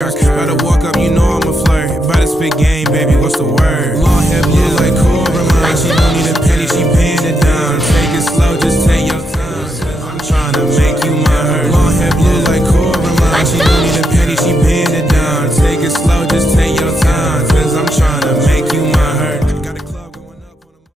By to walk up, you know I'm a flirt. By the spit game, baby, what's the word? Long hair blue like Coraline. She don't need a penny, she paying a dime. Take it slow, just take your time. I'm trying to make you mine. Long hair blue like Coraline. She don't need a penny, she paying a